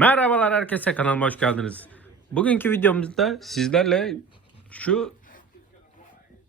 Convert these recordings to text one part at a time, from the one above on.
Merhabalar herkese kanalıma hoş geldiniz. Bugünkü videomuzda sizlerle şu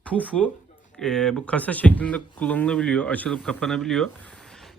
pufu e, bu kasa şeklinde kullanılabiliyor, açılıp kapanabiliyor.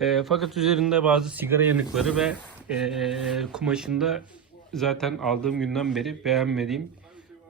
E, fakat üzerinde bazı sigara yanıkları ve e, kumaşında zaten aldığım günden beri beğenmediğim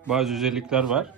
bazı özellikler var.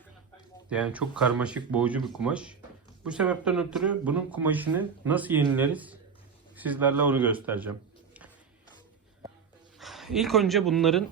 Yani çok karmaşık, boğucu bir kumaş. Bu sebepten ötürü bunun kumaşını nasıl yenileriz sizlerle onu göstereceğim. İlk önce bunların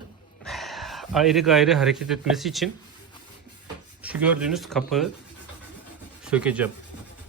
ayrı gayrı hareket etmesi için şu gördüğünüz kapağı sökeceğim.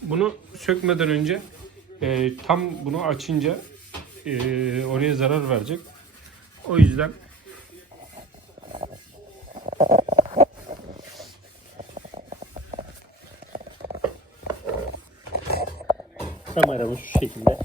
Bunu sökmeden önce e, tam bunu açınca e, oraya zarar verecek. O yüzden kameramı şu şekilde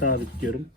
sabitliyorum.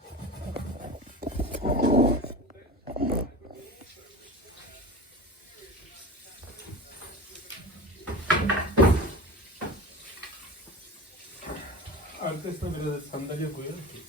Arkasına biraz da sandalye koyalım ki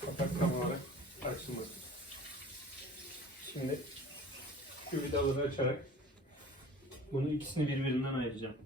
kapak tam olarak açılmasın. Şimdi şu vidaları açarak bunu ikisini birbirinden ayıracağım.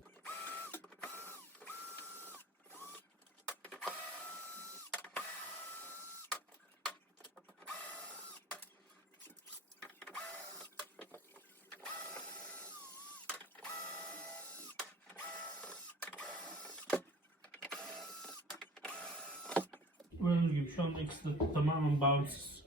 Gördüğünüz gibi şu anda ikisi de tamamen bağımsız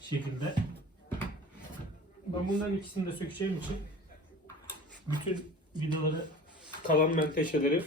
şekilde. Ben bundan ikisini de sökeceğim için bütün vidaları kalan menteşeleri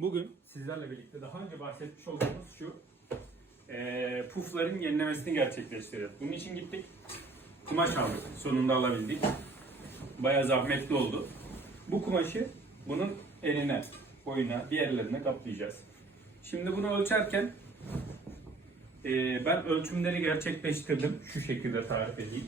Bugün sizlerle birlikte daha önce bahsetmiş olduğumuz şu eee, pufların yenilemesini gerçekleştiriyoruz. Bunun için gittik. Kumaş aldık. Sonunda alabildik. Bayağı zahmetli oldu. Bu kumaşı bunun eline, boyuna, diğerlerine kaplayacağız. Şimdi bunu ölçerken eee, ben ölçümleri gerçekleştirdim. Şu şekilde tarif edeyim.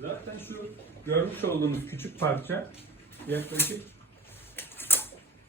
Zaten şu görmüş olduğunuz küçük parça yaklaşık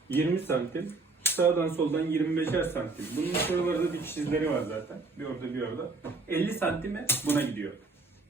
20 santim. Sağdan soldan 25'er santim. Bunun şuralarda dikiş izleri var zaten. Bir orada bir orada. 50 santime buna gidiyor.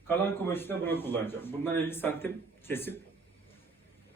Kalan kumaşı da buna kullanacağım. Bundan 50 santim kesip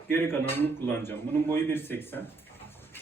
geri kalanını kullanacağım. Bunun boyu 1.80.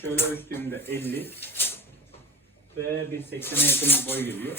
Şöyle ölçtüğümde 50 ve 1.80'e yakın bir boy geliyor.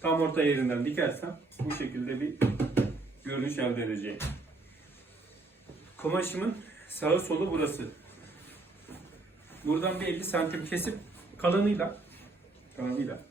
Tam orta yerinden dikersem bu şekilde bir görünüş elde edeceğim. Kumaşımın sağı solu burası. Buradan bir 50 santim kesip kalanıyla kalanıyla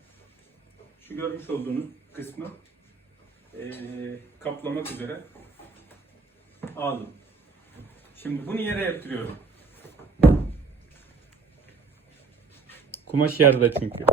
şu görmüş olduğunuz kısmı eee, kaplamak üzere aldım. Şimdi bunu yere yatırıyorum. Kumaş yerde çünkü.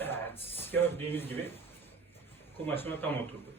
Evet, gördüğünüz gibi kumaşıma tam oturdu.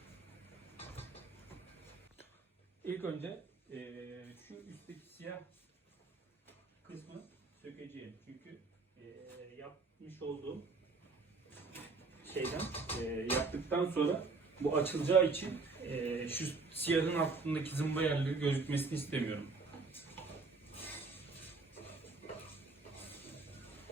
İlk önce eee, şu üstteki siyah kısmı sökeceğim. Çünkü eee, yapmış olduğum şeyden eee, yaptıktan sonra bu açılacağı için eee, şu siyahın altındaki zımba yerleri gözükmesini istemiyorum.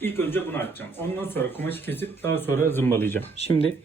İlk önce bunu açacağım. Ondan sonra kumaşı kesip daha sonra zımbalayacağım. Şimdi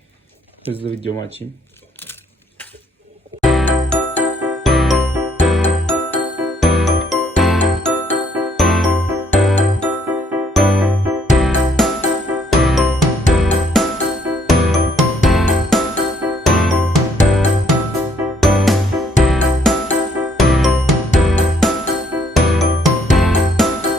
hızlı videomu açayım.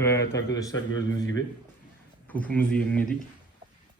Evet arkadaşlar gördüğünüz gibi pufumuzu yeniledik.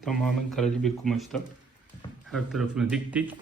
Tamamen kareli bir kumaştan. Her tarafını diktik.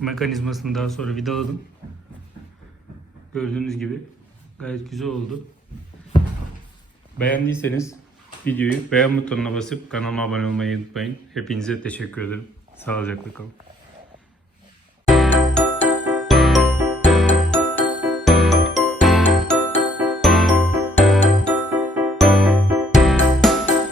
Mekanizmasını daha sonra vidaladım. Gördüğünüz gibi gayet güzel oldu. Beğendiyseniz videoyu beğen butonuna basıp kanalıma abone olmayı unutmayın. Hepinize teşekkür ederim. Sağlıcakla kalın.